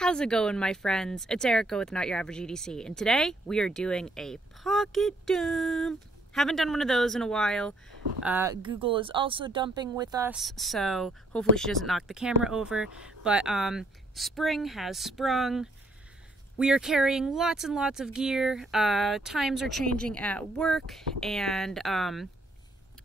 How's it going, my friends? It's Erica with Not Your Average EDC, and today we are doing a pocket dump. Haven't done one of those in a while. Uh, Google is also dumping with us, so hopefully she doesn't knock the camera over. But um, spring has sprung. We are carrying lots and lots of gear. Uh, times are changing at work, and um,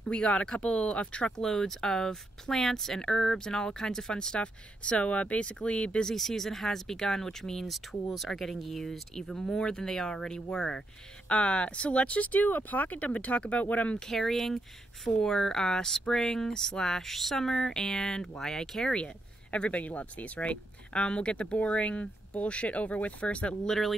we got a couple of truckloads of plants and herbs and all kinds of fun stuff. So uh, basically, busy season has begun, which means tools are getting used even more than they already were. Uh, so let's just do a pocket dump and talk about what I'm carrying for uh, spring slash summer and why I carry it. Everybody loves these, right? Um, we'll get the boring bullshit over with first that literally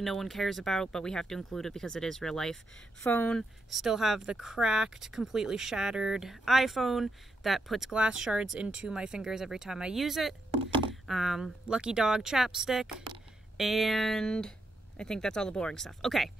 no one cares about, but we have to include it because it is real life. Phone, still have the cracked, completely shattered iPhone that puts glass shards into my fingers every time I use it. Um, Lucky Dog chapstick, and I think that's all the boring stuff. Okay,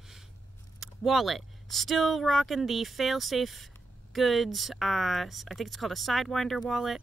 wallet. Still rocking the failsafe goods. Uh, I think it's called a Sidewinder wallet.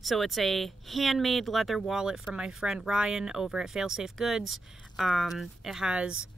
So it's a handmade leather wallet from my friend Ryan over at Failsafe Goods. Um, it has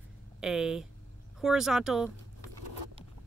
a horizontal.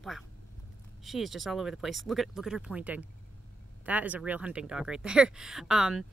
Wow, she is just all over the place. Look at look at her pointing. That is a real hunting dog right there. Um,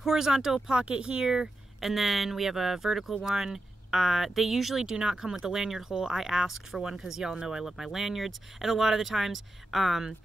horizontal pocket here, and then we have a vertical one. Uh, they usually do not come with the lanyard hole. I asked for one because y'all know I love my lanyards, and a lot of the times um,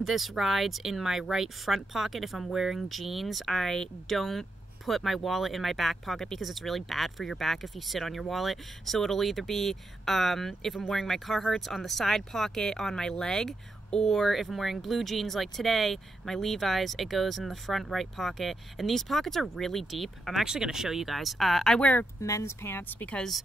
this rides in my right front pocket if I'm wearing jeans. I don't put my wallet in my back pocket because it's really bad for your back if you sit on your wallet. So it'll either be um, if I'm wearing my Carhartts on the side pocket on my leg, or if I'm wearing blue jeans like today, my Levi's, it goes in the front right pocket. And these pockets are really deep. I'm actually going to show you guys. Uh, I wear men's pants because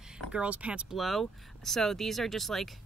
girls' pants blow. So these are just like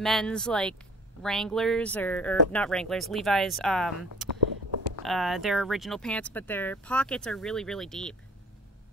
men's like Wranglers or, or not Wranglers, Levi's, um, uh, their original pants, but their pockets are really, really deep.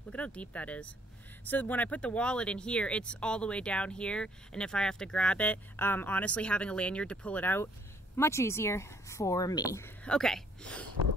Look at how deep that is. So when I put the wallet in here, it's all the way down here, and if I have to grab it, um, honestly, having a lanyard to pull it out, much easier for me. Okay,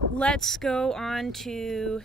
let's go on to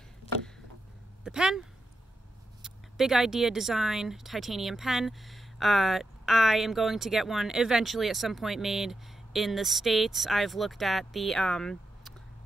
the pen. Big Idea Design titanium pen. Uh, I am going to get one eventually at some point made in the States. I've looked at the um,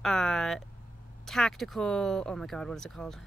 uh, tactical, oh my god, what is it called?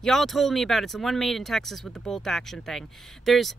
Y'all told me about it. It's the one made in Texas with the bolt action thing. There's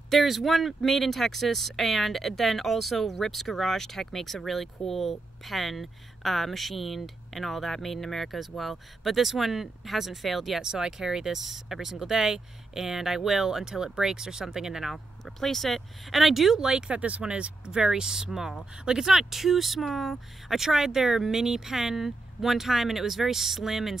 there's one made in Texas, and then also Rips Garage Tech makes a really cool pen, uh, machined and all that, made in America as well. But this one hasn't failed yet, so I carry this every single day, and I will until it breaks or something, and then I'll replace it. And I do like that this one is very small. Like, it's not too small. I tried their mini pen one time and it was very slim and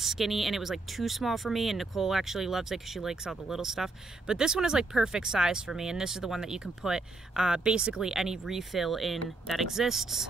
skinny and it was like too small for me and Nicole actually loves it because she likes all the little stuff. But this one is like perfect size for me and this is the one that you can put uh, basically any refill in that exists.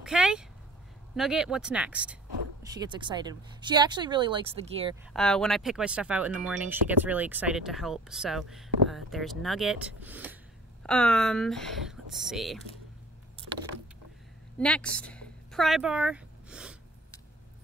Okay. Nugget what's next? She gets excited. She actually really likes the gear. Uh, when I pick my stuff out in the morning she gets really excited to help. So uh, there's Nugget. Um let's see Next, pry bar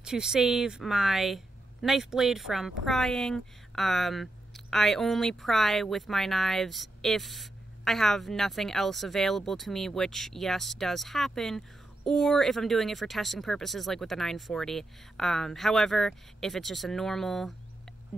to save my knife blade from prying. Um, I only pry with my knives if I have nothing else available to me, which, yes, does happen, or if I'm doing it for testing purposes like with the 940. Um, however, if it's just a normal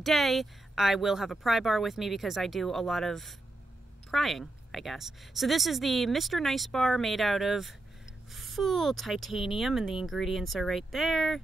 day, I will have a pry bar with me because I do a lot of prying, I guess. So this is the Mr. Nice bar made out of full titanium and the ingredients are right there.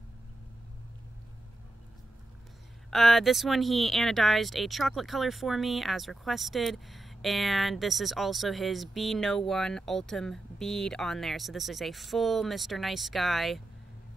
Uh, this one he anodized a chocolate color for me as requested and this is also his Be No One Ultem bead on there. So this is a full Mr. Nice Guy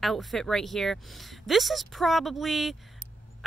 outfit right here. This is probably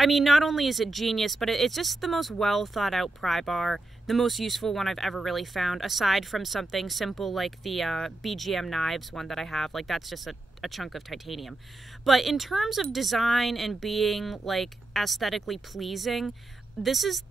I mean, not only is it genius, but it's just the most well thought out pry bar, the most useful one I've ever really found, aside from something simple like the uh, BGM knives one that I have. Like, that's just a, a chunk of titanium. But in terms of design and being like aesthetically pleasing, this is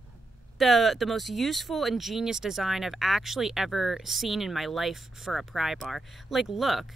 the the most useful and genius design I've actually ever seen in my life for a pry bar. Like, look,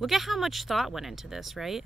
look at how much thought went into this, right?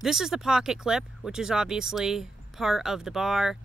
This is the pocket clip, which is obviously part of the bar.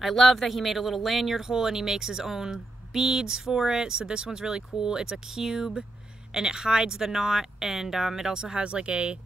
I love that he made a little lanyard hole and he makes his own beads for it. So this one's really cool. It's a cube and it hides the knot and um, it also has like a,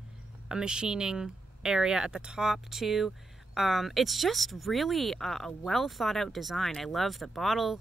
a machining area at the top too. Um, it's just really a, a, well thought out design. I love the bottle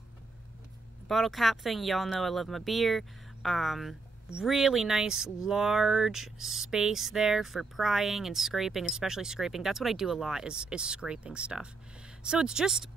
bottle cap thing. Y'all know I love my beer. Um, really nice large space there for prying and scraping, especially scraping. That's what I do a lot is, is scraping stuff. So it's just,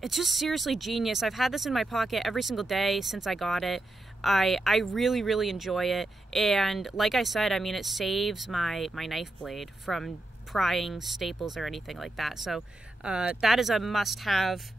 it's just seriously genius. I've had this in my pocket every single day since I got it. I I really really enjoy it, and like I said, I mean it saves my my knife blade from prying staples or anything like that. So uh, that is a must-have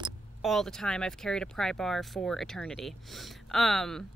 all the time. I've carried a pry bar for eternity. Um,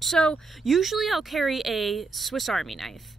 so usually I'll carry a Swiss Army knife.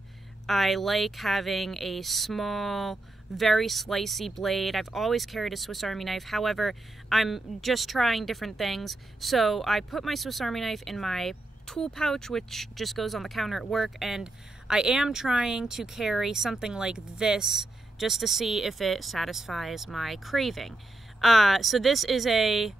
I like having a small very slicey blade. I've always carried a Swiss Army knife. However, I'm just trying different things. So I put my Swiss Army knife in my tool pouch, which just goes on the counter at work, and I am trying to carry something like this just to see if it satisfies my craving. Uh, so this is a,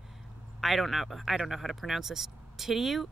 I don't know, I don't know how to pronounce this, Tidioute?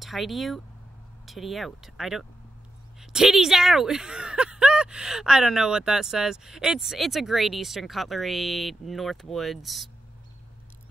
Tidioute? Titty out. I don't, titties out! I don't know what that says. It's it's a Great Eastern Cutlery, Northwoods.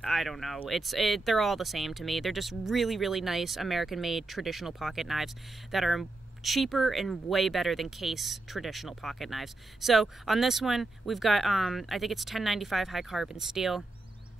I don't know. It's it, they're all the same to me. They're just really really nice American-made traditional pocket knives that are cheaper and way better than case traditional pocket knives. So on this one, we've got um, I think it's 1095 high carbon steel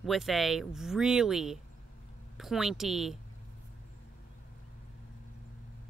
with a really pointy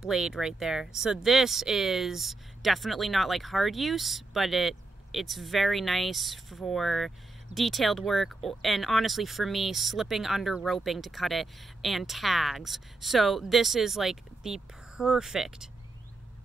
blade right there. So this is definitely not like hard use, but it it's very nice for detailed work and honestly for me slipping under roping to cut it and tags. So this is like the perfect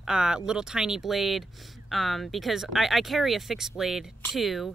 uh, little tiny blade um, because I, I carry a fixed blade too,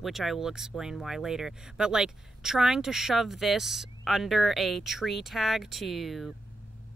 which I will explain why later. But like trying to shove this under a tree tag to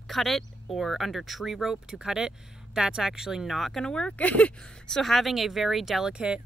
cut it or under tree rope to cut it, that's actually not going to work. so having a very delicate,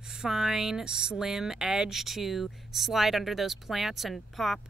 fine, slim edge to slide under those plants and pop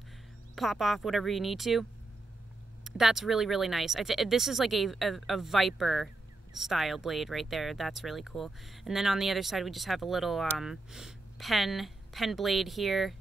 pop off whatever you need to, that's really, really nice. I th- this is like a, a, a viper style blade right there. That's really cool. And then on the other side, we just have a little um, pen pen blade here.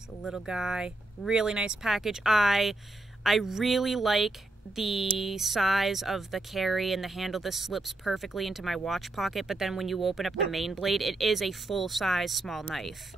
It's a little guy. Really nice package. I I really like the size of the carry and the handle. This slips perfectly into my watch pocket, but then when you open up the main blade, it is a full size small knife.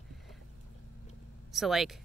So like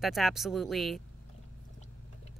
that's absolutely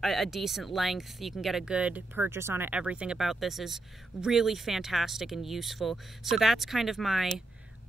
a, a, decent length. You can get a good purchase on it. Everything about this is really fantastic and useful. So that's kind of my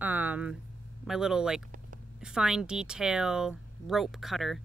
um, my little like fine detail rope cutter.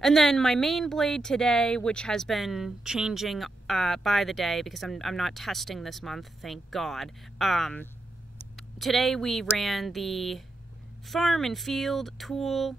And then my main blade today, which has been changing uh, by the day because I'm, I'm not testing this month, thank God. Um, today we ran the Farm and Field Tool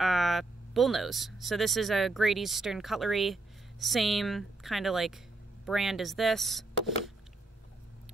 uh, bullnose. So this is a Great Eastern Cutlery, same kind of like brand as this.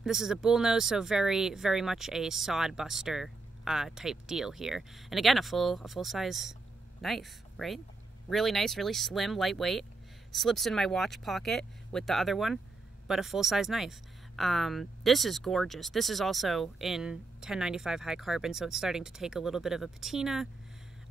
This is a bullnose, so very, very much a sod buster uh, type deal here. And again, a full, a full size knife, right? Really nice, really slim, lightweight. Slips in my watch pocket with the other one, but a full size knife. Um, this is gorgeous. This is also in 1095 high carbon, so it's starting to take a little bit of a patina.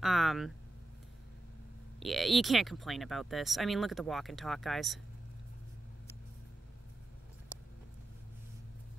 Um, yeah, you can't complain about this. I mean, look at the walk and talk, guys.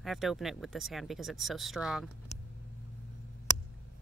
I have to open it with this hand because it's so strong.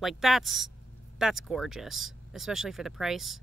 Like, that's, that's gorgeous, especially for the price.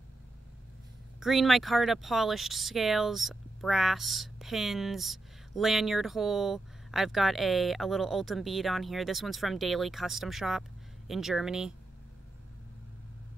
Green micarta polished scales, brass, pins, lanyard hole. I've got a, a little Ultem bead on here. This one's from Daily Custom Shop in Germany.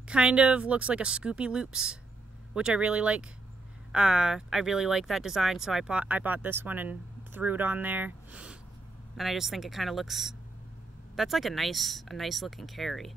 Kind of looks like a Scoopy Loops which I really like. Uh, I really like that design, so I bought I bought this one and threw it on there. And I just think it kind of looks. That's like a nice a nice looking carry.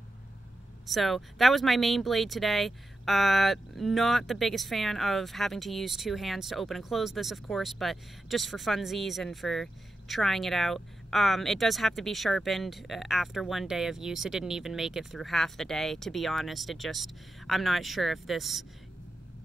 So that was my main blade today. Uh, not the biggest fan of having to use two hands to open and close this, of course, but just for funsies and for trying it out. Um, it does have to be sharpened uh, after one day of use. It didn't even make it through half the day, to be honest. It just, I'm not sure if this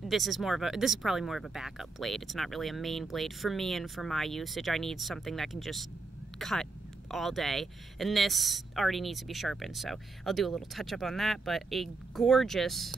this is more of a this is probably more of a backup blade it's not really a main blade for me and for my usage i need something that can just cut all day and this already needs to be sharpened so i'll do a little touch up on that but a gorgeous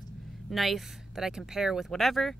knife that i can pair with whatever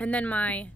and then my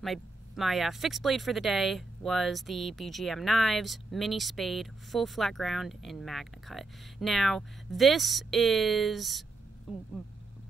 my my uh, fixed blade for the day was the BGM Knives Mini Spade Full Flat Ground in Magna Cut. Now, this is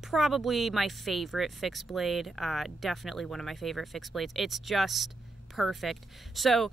probably my favorite fixed blade. Uh, definitely one of my favorite fixed blades. It's just perfect. So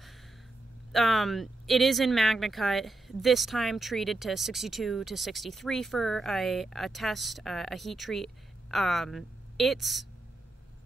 um, it is in Magna Cut. This time treated to 62 to 63 for a, a test, uh, a heat treat. Um, it's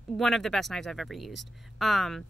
one of the best knives I've ever used. Um,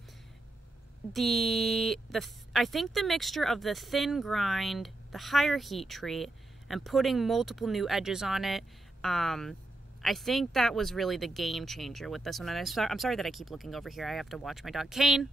the the I think the mixture of the thin grind, the higher heat treat, and putting multiple new edges on it um, I think that was really the game changer with this one. And I, am sorry that I keep looking over here. I have to watch my dog. Kane!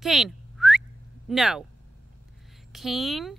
Kane! No. Kane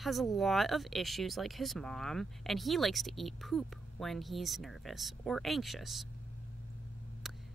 has a lot of issues like his mom, and he likes to eat poop when he's nervous or anxious.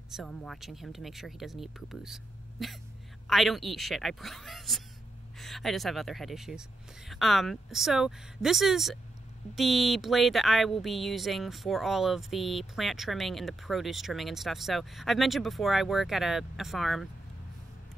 So I'm watching him to make sure he doesn't eat poo poos. I don't eat shit, I promise. I just have other head issues. Um, so this is the blade that I will be using for all of the plant trimming and the produce trimming and stuff. So I've mentioned before I work at a, a farm.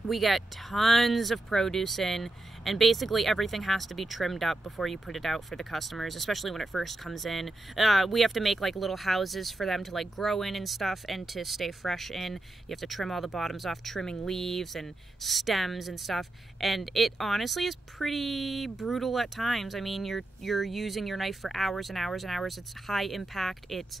We get tons of produce in and basically everything has to be trimmed up before you put it out for the customers especially when it first comes in. Uh, we have to make like little houses for them to like grow in and stuff and to stay fresh in. You have to trim all the bottoms off trimming leaves and stems and stuff. And it honestly is pretty brutal at times. I mean you're you're using your knife for hours and hours and hours. It's high impact. It's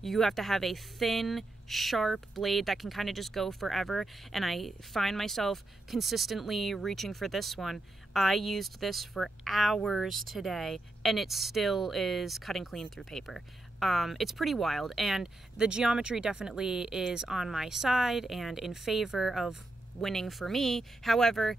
you have to have a thin sharp blade that can kind of just go forever and i find myself consistently reaching for this one I used this for hours today, and it still is cutting clean through paper. Um, it's pretty wild, and the geometry definitely is on my side and in favor of winning for me. However,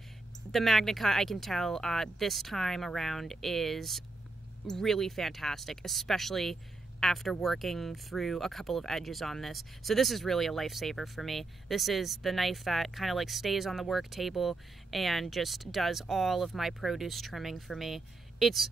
the Magna Cut, I can tell uh, this time around is really fantastic, especially after working through a couple of edges on this. So this is really a lifesaver for me. This is the knife that kind of like stays on the work table and just does all of my produce trimming for me. It's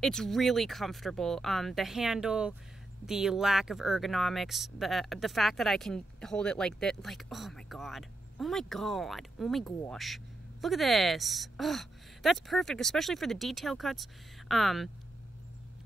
it's really comfortable. Um, the handle, the lack of ergonomics, the the fact that I can hold it like that, like oh my god, oh my god, oh my gosh, look at this. Oh, that's perfect, especially for the detail cuts. Um,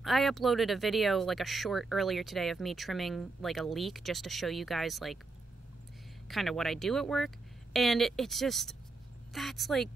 I uploaded a video, like a short earlier today, of me trimming like a leek just to show you guys like kind of what I do at work. And it, it's just, that's like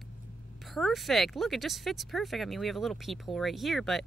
perfect. Look, it just fits perfect. I mean, we have a little peephole right here, but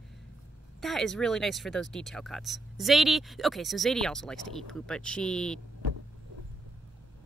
that is really nice for those detail cuts. Zadie, okay, so Zadie also likes to eat poop, but she,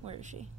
where is she?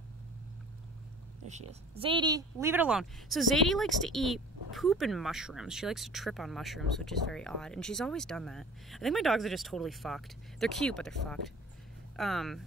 There she is. Zadie, leave it alone. So Zadie likes to eat poop and mushrooms. She likes to trip on mushrooms, which is very odd. And she's always done that. I think my dogs are just totally fucked. They're cute, but they're fucked. Um,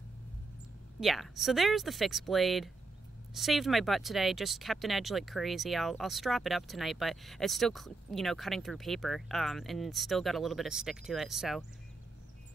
yeah. So there's the fixed blade. Saved my butt today. Just kept an edge like crazy. I'll I'll strop it up tonight, but it's still you know cutting through paper. Um, and still got a little bit of stick to it. So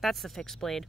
that's the fixed blade.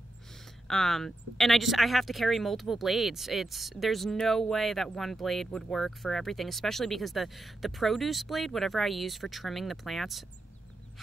Um, and I just I have to carry multiple blades. It's there's no way that one blade would work for everything, especially because the the produce blade, whatever I use for trimming the plants,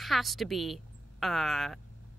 has to be uh,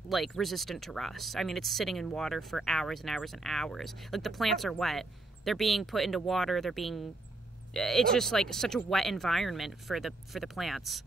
like resistant to rust. I mean, it's sitting in water for hours and hours and hours. Like the plants are wet. They're being put into water. They're being it's just like such a wet environment for the for the plants.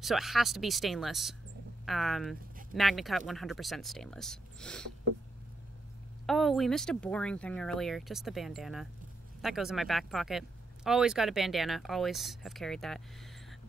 So it has to be stainless. Um, MagnaCut 100% stainless. Oh, we missed a boring thing earlier. Just the bandana. That goes in my back pocket. Always got a bandana. Always have carried that.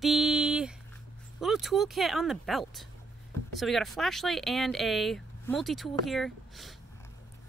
The little toolkit on the belt. So we got a flashlight and a multi-tool here.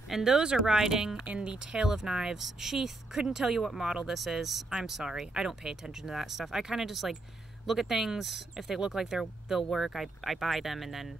And those are riding in the Tale of Knives sheath. Couldn't tell you what model this is. I'm sorry. I don't pay attention to that stuff. I kind of just like look at things. If they look like they're, they'll work, I, I buy them and then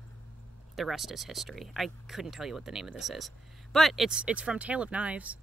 the rest is history. I couldn't tell you what the name of this is, but it's it's from Tale of Knives.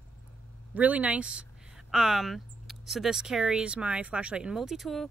Really nice. Um, so this carries my flashlight and multi-tool.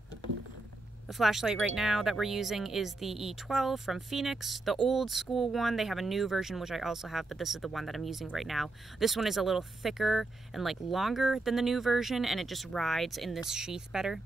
The flashlight right now that we're using is the E12 from Fenix, The old school one, they have a new version, which I also have, but this is the one that I'm using right now. This one is a little thicker and like longer than the new version, and it just rides in this sheath better.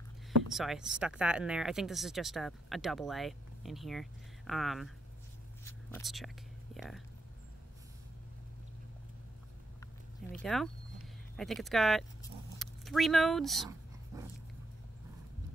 So I stuck that in there. I think this is just a, a double A in here. Um, let's check. Yeah. There we go. I think it's got three modes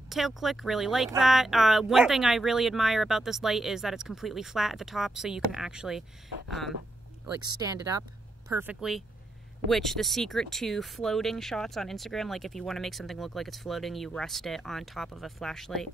tail click, really like that. Uh, one thing I really admire about this light is that it's completely flat at the top, so you can actually um, like stand it up perfectly. Which the secret to floating shots on Instagram, like if you want to make something look like it's floating, you rest it on top of a flashlight,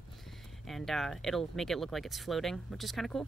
and uh, it'll make it look like it's floating, which is kind of cool.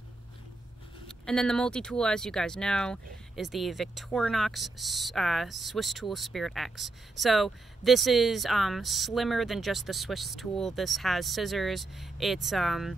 And then the multi-tool, as you guys know, is the Victorinox uh, Swiss Tool Spirit X. So this is um, slimmer than just the Swiss tool. This has scissors. It's um,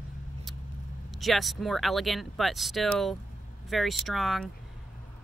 just more elegant, but still very strong.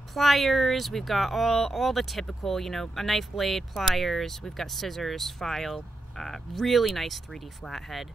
Pliers, we've got all, all the typical, you know, a knife blade, pliers, we've got scissors, file, uh, really nice 3D flathead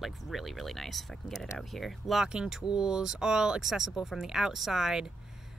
like really, really nice if I can get it out here. Locking tools, all accessible from the outside.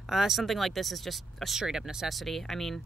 Uh, something like this is just a straight up necessity. I mean,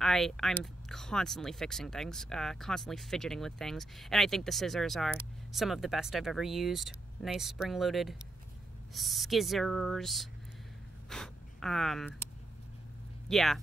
I, I'm constantly fixing things, uh, constantly fidgeting with things, and I think the scissors are some of the best I've ever used. Nice spring loaded scissors. Um, yeah,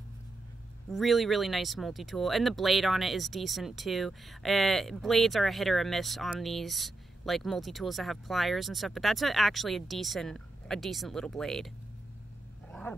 really really nice multi-tool and the blade on it is decent too uh, blades are a hit or a miss on these like multi-tools that have pliers and stuff, but that's a, actually a decent a decent little blade.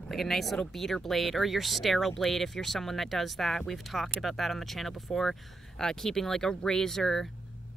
Like a nice little beater blade or your sterile blade if you're someone that does that. We've talked about that on the channel before. Uh, keeping like a razor,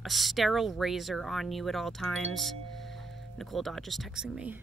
a sterile razor on you at all times. Nicole Dodge is texting me.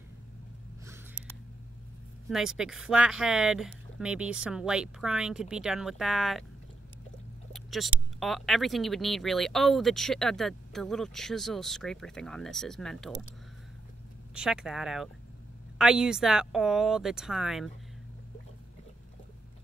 Nice big flathead. Maybe some light prying could be done with that. Just all, everything you would need really. Oh, the uh, the the little chisel scraper thing on this is mental. Check that out. I use that all the time.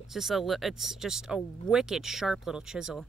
It's just a it's just a wicked sharp little chisel.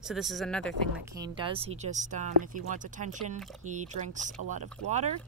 So this is another thing that Kane does. He just, um, if he wants attention, he drinks a lot of water.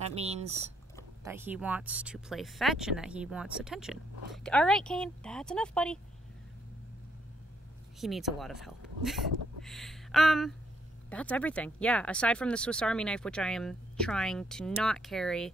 That means that he wants to play fetch and that he wants attention. All right, Kane, that's enough, buddy he needs a lot of help. um, that's everything. Yeah, aside from the Swiss Army knife, which I am trying to not carry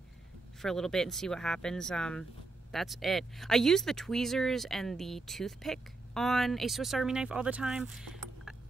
for a little bit and see what happens, um, that's it. I use the tweezers and the toothpick on a Swiss Army knife all the time.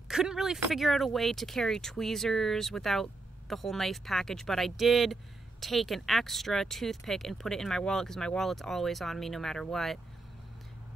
Couldn't really figure out a way to carry tweezers without the whole knife package, but I did take an extra toothpick and put it in my wallet because my wallet's always on me no matter what.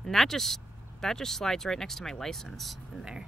And that just that just slides right next to my license in there.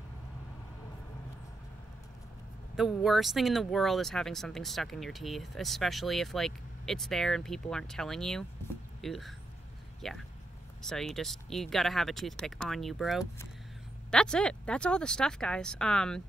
The worst thing in the world is having something stuck in your teeth, especially if like it's there and people aren't telling you. Ugh. Yeah. So you just you got to have a toothpick on you, bro. That's it. That's all the stuff, guys. Um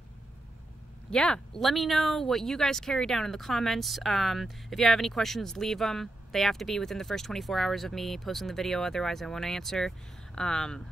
yeah, let me know what you guys carry down in the comments. Um, if you have any questions, leave them. They have to be within the first 24 hours of me posting the video, otherwise I won't answer. Um,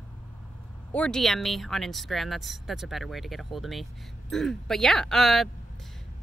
or DM me on Instagram. That's that's a better way to get a hold of me. but yeah, uh,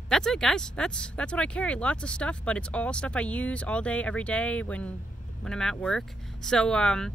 that's it, guys. That's that's what I carry. Lots of stuff, but it's all stuff I use all day, every day when when I'm at work. So um,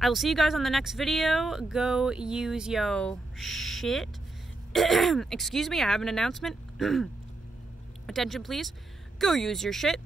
I will see you guys on the next video. Go use yo shit. Excuse me, I have an announcement. Attention, please. Go use your shit.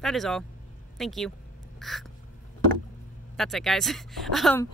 That is all. Thank you. That's it, guys. um,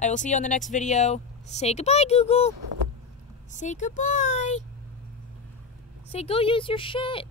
I will see you on the next video. Say goodbye, Google. Say goodbye. Say go use your shit.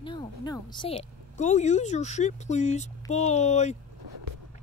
No, no, say it. Go use your shit, please. Bye.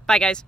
Bye, guys.